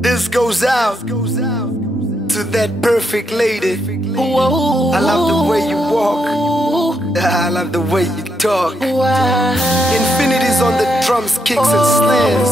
This goes out to that perfect lady. I love the way you walk. I love the way you talk. Infinity's on the drums, kicks, and snares.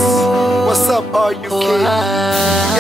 What's up, are you kid?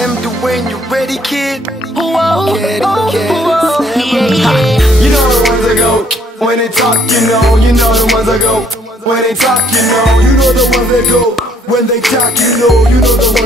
M. Dwayne, you ready, kid? Get it, get it, You know the ones that go when they talk, you know, you know the ones that go when they talk, you know, you know the ones that go when they talk, you know, you know the ones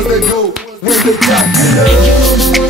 that go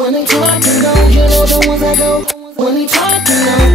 when you know. You know the ones that go when they talk, you. You know the ones that go when they talk, you.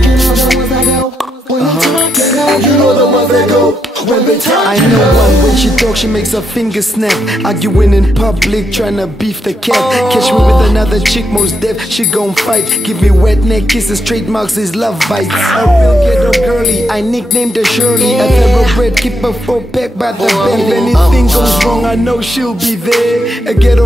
You know the ones that go when they talk, you. You know the ones that go when they talk, I know when she talks, she makes her fingers snap. Arguing in public, tryna beef the cat. Catch me with another chick, most deaf, she gon' fight. Give me wet neck kisses, trademarks is love bites. A real ghetto girly, I nicknamed her Shirley. A thoroughbred, keep her four pack by the bed. If anything goes wrong, I know she'll be there. A ghetto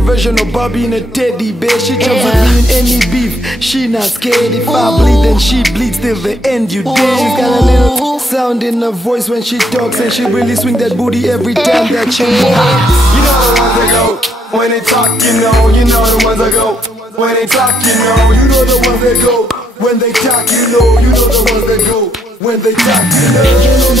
version of Barbie and a teddy bear. She jumps with me in any beef. She not scared. If I bleed, then she bleeds till the end. You dead. She's got a little sound in her voice when she talks, and she really swing that booty every time that she walks. You know the ones that go when they talk, you know, you know the ones that go when they talk, you know, you know the ones that go when they talk, you know, you know the ones that go when they talk, you know. You know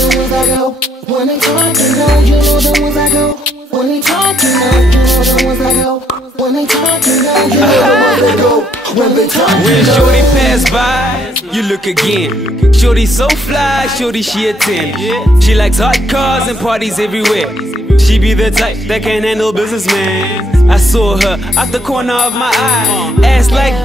the ones that go when they talk, you know. You know the ones that go when they talk, you know. You know the ones that go when they talk, you know. You know the ones that go when they talk, When. Shorty pass by, you look again. Shorty so fly, Shorty she a 10. She likes hot cars and parties everywhere. She be the type that can handle businessmen. I saw her out the corner of my eye. Ass like,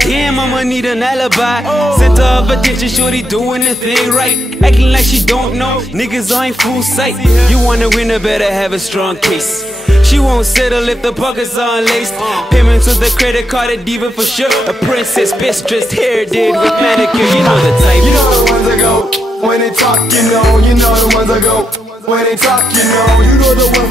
damn, I'ma need an alibi. Center of attention, Shorty doing the thing right. Acting like she don't know, niggas ain't full sight. You wanna win, her, better have a strong case. She won't settle if the pockets are unlaced. Payments with the credit card, a diva for sure. A princess, best dressed, hair did with manicure. You know the type. You know the ones that go when they talk, you know, you know the ones that go when they talk, you know, you know the ones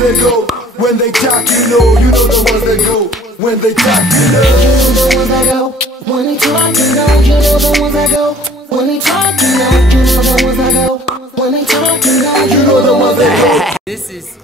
that go when they talk, you know, you know the ones that go when they talk, you know. You know the ones that go when they talk, you know. You know the ones that go when they talk, you know. You know the ones that go when they talk, you know. You know the ones that go. This is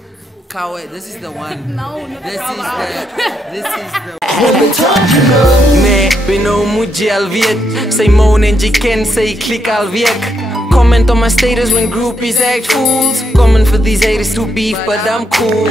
Kawe. This is the one. No, no, this is the. This is the. When they talk, you know. Nee, binne moet al weet Sy moan en jy ken sy klik al week Comment on my status when groupies act fools. Coming for these haters to beef but I'm cool.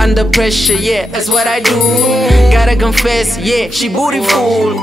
Under pressure, yeah, that's what I do. Gotta confess, yeah, she beautiful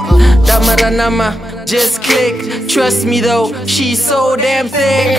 Damaranama, just click. Trust me though, she's so damn thick.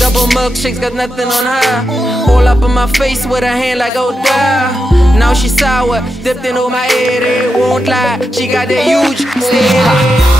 Double milkshakes, got nothing on her. All up in my face with her hand like oh duh. Now she sour, dipped in all my head, won't lie. She got that huge steady.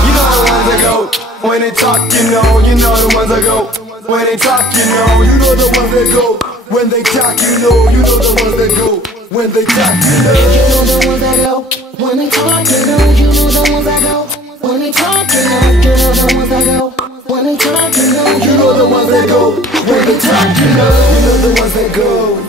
Ones that go when they talk, you know, you know the ones that go when they talk, you know, you know the ones that go when they talk, you know, you know the ones that go when they talk, you know. You know the ones that go when they talk, you know. You know the ones that go when they talk, you know. You know the ones that go when they talk, you know. You know the ones that go when they talk, you know. You know the ones that go.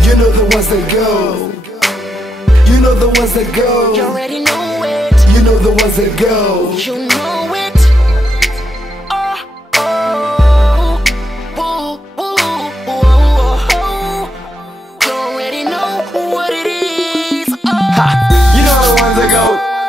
You know the ones that go. You know the ones that You already know it. You know the ones that go. You know it.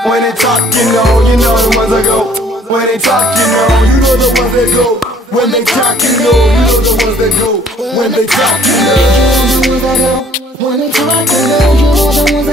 When they talk, you know, you know the ones that go. When they talk, you know, you know the ones that go. When they talk, you know, you know the ones that go. When they talk, you know, you know the ones that go. When they talk, you know, you know the ones that go.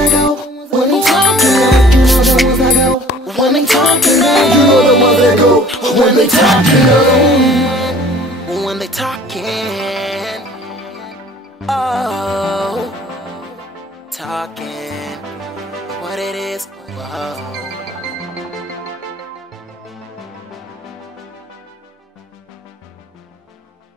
when they talking.